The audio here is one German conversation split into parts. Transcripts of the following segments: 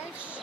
guys.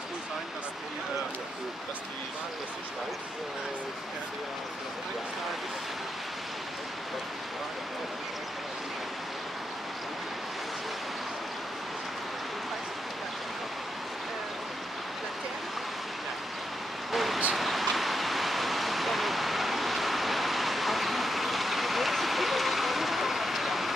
Muss wohl sein, dass die, äh, dass die, dass die Staub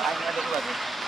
আইনা দেখি